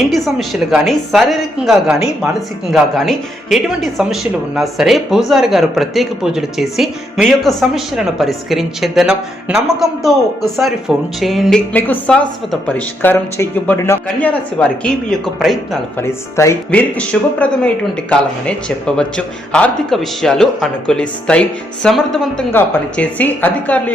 ఇంటి సమస్యలు కానీ శారీరకంగా కానీ మానసికంగా కానీ ఎటువంటి సమస్యలు ఉన్నా సరే పూజారి గారు ప్రత్యేక పూజలు చేసి మీ యొక్క సమస్యలను పరిష్కరించేద్దనం. నమ్మకంతో ఒక్కసారి ఫోన్ చేయండి. మీకు శాశ్వత పరిష్కారం చేయబడిన. కన్యారాశి వారికి మీ యొక్క ప్రయత్నాలు ఫలిస్తాయి. వీరికి శుభప్రదమైనటువంటి కాలం అనే చెప్పవచ్చు. ఆర్థిక విషయాలు అనుకూలిస్తాయి. సమర్థవంతంగా పనిచేసి అధికారుల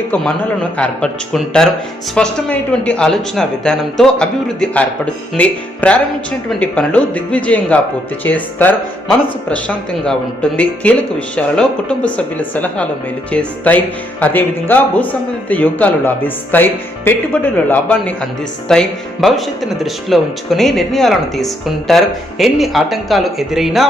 యొక్క మన్నలను ఏర్పరచుకుంటారు. స్పష్టమైనటువంటి ఆలోచన విధానంతో అభివృద్ధి ఏర్పడుతుంది. ప్రారంభించినటువంటి పనులు దిగ్విజయంగా పూర్తి చేస్తారు. మనసు ప్రశాంతంగా ఉంటుంది. కీలక విషయాలలో కుటుంబ సభ్యుల సలహాలు మేలు చేస్తాయి. అదేవిధంగా భూ సంబంధిత యోగాలు లాభిస్తాయి. పెట్టుబడుల లాభాన్ని అందిస్తాయి. భవిష్యత్తును దృష్టిలో ఉంచుకుని నిర్ణయాలను తీసుకుంటారు. ఎన్ని ఆటంకాలు ఎదురైనా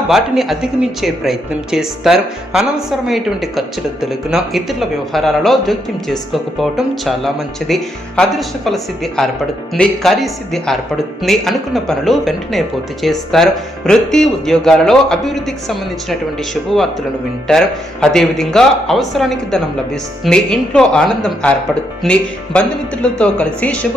వాటిని అధిగమించే ప్రయత్నం చేస్తారు. అనవసరమైనటువంటి ఖర్చులు తొలగిన ఇతరుల వ్యవహారాలలో జోక్యం చేసుకోకపోవటం చాలా మంచిది. అదృష్ట ఫలసిద్ధి ఏర్పడుతుంది. కార్యసిద్ధి ఏర్పడుతుంది అనుకున్న పనులు వెంటనే పూర్తి చేస్తారు. వృత్తి ఉద్యోగాలలో అభివృద్ధికి సంబంధించినటువంటి శుభవార్తలను వింటారు. అదేవిధంగా అవసరానికి ధనం లభిస్తుంది. ఇంట్లో ఆనందం ఏర్పడుతుంది. బంధుమిత్రులతో కలిసి శుభ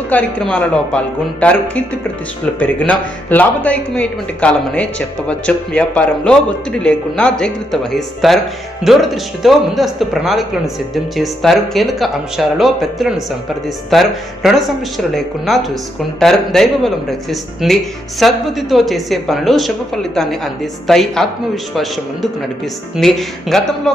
కార్యక్రమాలలో పాల్గొంటారు. కీర్తి ప్రతిష్టలు పెరిగిన లాభదాయకమైనటువంటి కాలమనే చెప్పవచ్చు. వ్యాపారంలో ఒత్తిడి లేకుండా జాగ్రత్త వహిస్తారు. దూరదృష్టితో ముందస్తు ప్రణాళికలను సిద్ధం చేస్తారు. కీలక అంశాలలో పెద్దలను సంప్రదిస్తారు. రుణ సమస్యలు లేకుండా చూసుకుంటారు. దైవబలం రక్షిస్తుంది. సద్బుద్ధితో చేసే పనులు శుభ ఫలితాన్ని అందిస్తాయి. ఆత్మవిశ్వాసం ముందుకు నడిపిస్తుంది. గతంలో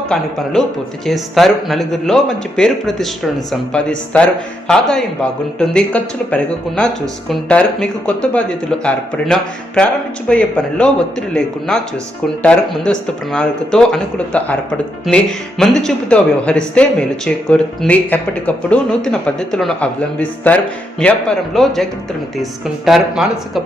కాని పనులు పూర్తి చేస్తారు. నలుగురిలో మంచి పేరు ప్రతిష్టలను సంపాదిస్తారు. ఆదాయం బాగుంటుంది. ఖర్చులు పెరగకుండా చూసుకుంటారు. మీకు కొత్త బాధ్యతలు ఏర్పడిన ప్రారంభించబోయే పనుల్లో ఒత్తిడి లేకుండా చూసుకుంటారు. ముందస్తు ప్రణాళికతో అనుకూలత ఏర్పడుతుంది. ముందు చూపుతో వ్యవహరిస్తే మేలు చేకూరుతుంది. ఎప్పటికప్పుడు నూతన పద్ధతులను అవలంబిస్తారు. వ్యాపారంలో జాగ్రత్తలను తీసుకుంటారు. మానసిక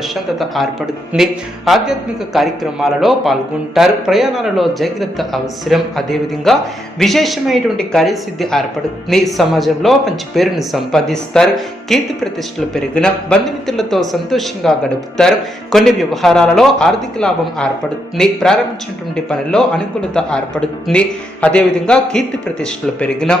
ప్రశాంతత ఏర్పడుతుంది. ఆధ్యాత్మిక కార్యక్రమాలలో పాల్గొంటారు. ప్రయాణాలలో జాగ్రత్త అవసరం. అదేవిధంగా విశేషమైనటువంటి కార్యసిద్ధి ఏర్పడుతుంది. సమాజంలో మంచి పేరును సంపాదిస్తారు. కీర్తి ప్రతిష్టలు పెరిగిన బంధుమిత్రులతో సంతోషంగా గడుపుతారు. కొన్ని వ్యవహారాలలో ఆర్థిక లాభం ఏర్పడుతుంది. ప్రారంభించినటువంటి పనుల్లో అనుకూలత ఏర్పడుతుంది. అదేవిధంగా కీర్తి ప్రతిష్టలు పెరిగిన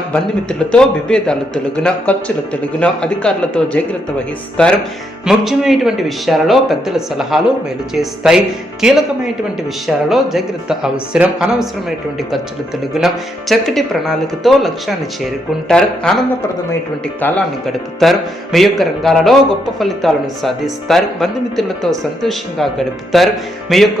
బంధుమిత్రులతో విభేదాలు తొలగిన ఖర్చులు తొలగిన అధికారులతో జాగ్రత్త వహిస్తారు. ముఖ్యమైనటువంటి విషయాలలో పెద్దల సలహాలు మేలు చేస్తాయి. కీలకమైనటువంటి విషయాలలో జాగ్రత్త అవసరం. అనవసరమైనటువంటి ఖర్చులు తొలగిన చక్కటి ప్రణాళికతో లక్ష్యాన్ని చేరుకుంటారు. ఆనందప్రదమైనటువంటి కాలాన్ని గడుపుతారు. మీ యొక్క రంగాలలో గొప్ప ఫలితాలను సాధిస్తారు. బంధుమిత్రులతో సంతోషంగా గడుపుతారు. మీ యొక్క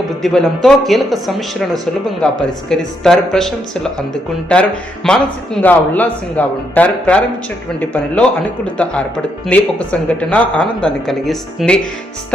బుద్ధిబలంతో కీలక సమస్యలను సులభంగా పరిష్కరిస్తారు. ప్రశంసలు అందుకుంటారు. మానసికంగా ఉల్లాసంగా ఉంటారు. ప్రారంభించినటువంటి పనిలో అనుకూలత ఏర్పడుతుంది. ఒక సంఘటన ఆనందాన్ని కలిగిస్తుంది.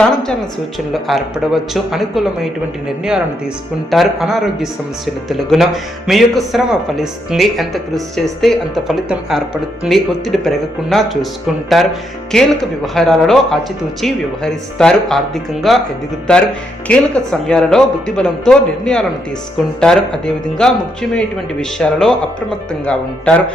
స్థానచలన సూచనలు ఏర్పడవచ్చు. అనుకూలమైనటువంటి నిర్ణయాలను తీసుకుంటారు. అనారోగ్య సమస్యలు తొలగున. మీ యొక్క శ్రమ ఫలిస్తుంది. ఎంత కృషి చేస్తే అంత ఫలితం ఏర్పడుతుంది. ఒత్తిడి పెరగకుండా చూసుకుంటారు. కీలక వ్యవహారాలలో ఆచితూచి వ్యవహరిస్తారు. ఆర్థికంగా ఎదుగుతారు. కీలక సమయాలలో బుద్ధిబలంతో నిర్ణయాలను తీసుకుంటారు. అదేవిధంగా ముఖ్యమైనటువంటి విషయాలలో అప్రమత్తంగా ఉంటారు.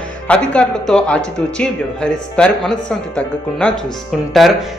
అధికారులతో ఆచితూచి వ్యవహరిస్తారు. మనశ్శాంతి తగ్గకుండా చూసుకుంటారు.